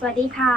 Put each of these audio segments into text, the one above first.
สวัสดีค่ะ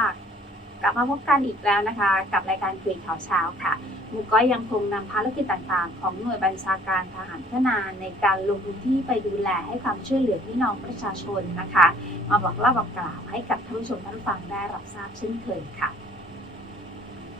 กลับมาพบกันอีกแล้วนะคะ กับรายการคุยข่าวเช้าค่ะมูก็ยังคงนำภารกิจต่างๆ ของหน่วยบัญชาการทหารพัฒนาในการลงพื้นที่ไปดูแลให้ความช่วยเหลือพี่น้องประชาชนนะคะ มาบอกเล่าบอกกล่าวให้กับท่านผู้ชมท่านฟังได้รับทราบเช่นเคยค่ะ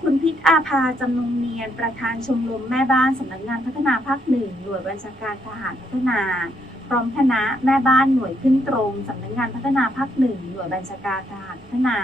คุณพิษอาภาจำนงเนียนประธานชมรมแม่บ้านสำนักงานพัฒนาภาคหนึ่งหน่วยบัญชาการทหารพัฒนา ร้อมคณะแม่บ้านหน่วยขึ้นตรงสำนักงานพัฒนาภาคหนึ่งหน่วยบัญชาการทหารพัฒนา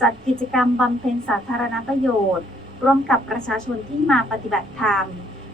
จัดกิจกรรมบำเพ็ญสาธารณประโยชน์ ร่วมกับประชาชนที่มาปฏิบัติธรรม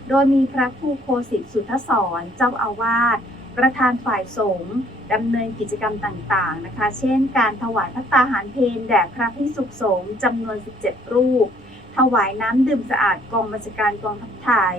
โดยมีพระครูโคสิทธิสุทธสอนเจ้าอาวาสประธานฝ่ายสงฆ์ดำเนินกิจกรรมต่างๆนะคะ เช่น การถวายพระตาหารเพลแด่พระพิสุสงฆ์จำนวน 17 รูป ถวายน้ำดื่มสะอาดกองบัญชาการกองทัพไทย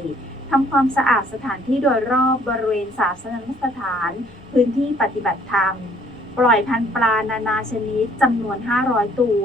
ทำความสะอาดสถานที่โดยรอบบริเวณศาสนสถาน พื้นที่ปฏิบัติธรรม ปล่อยพันธุ์ปลานานาชนิดจำนวน 500 ตัว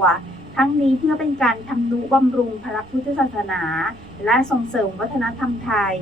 ทั้งนี้เพื่อเป็นการทำนุบำรุงพระพุทธศาสนา และส่งเสริมวัฒนธรรมไทย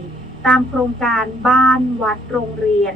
ตามโครงการบ้านวัดโรงเรียน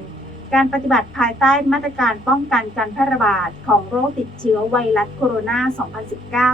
การปฏิบัติภายใต้มาตรการป้องกันการแพร่ระบาดของโรคติดเชื้อไวรัสโคโรนา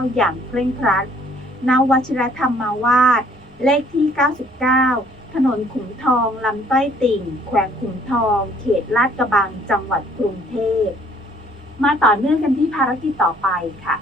2019 อย่างเคร่งครัดณวัชิรธรรมมาวาสเลขที่ 99 ถนนขุมทอง ลำต้อยติ่ง แขวงขุมทอง เขตลาดกระบัง จังหวัดกรุงเทพ มาต่อเนื่องกันที่ภารกิจต่อไปค่ะ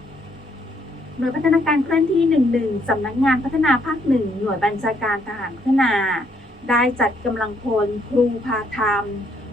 หน่วยพัฒนาการเคลื่อนที่ 11 สำนักงานพัฒนาภาคหนึ่ง หน่วยบัญชาการทหารพัฒนา ได้จัดกำลังพล ครูพาธรรม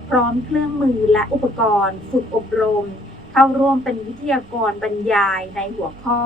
พร้อมเครื่องมือและอุปกรณ์ ฝึกอบรม เข้าร่วมเป็นวิทยากรบรรยายในหัวข้อ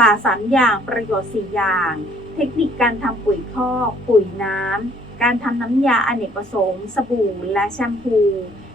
ป่าสามอย่างประโยชน์สี่อย่าง เทคนิคการทำปุ๋ยคอกปุ๋ยน้ำ การทำน้ำยาอเนกประสงค์ สบู่และแชมพู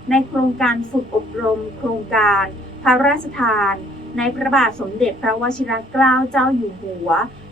ในโครงการฝึกอบรม โครงการ พระราชทาน ในพระบาทสมเด็จพระวชิรเกล้าเจ้าอยู่หัว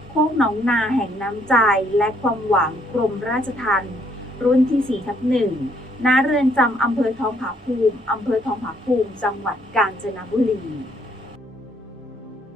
โคกหนองนาแห่งน้ำใจ และความหวังกรมราชทัณฑ์รุ่นที่4ทับหนึ่งณเรือนจำอำเภอทองผาภูมิอำเภอทองผาภูมิ จังหวัดกาญจนบุรี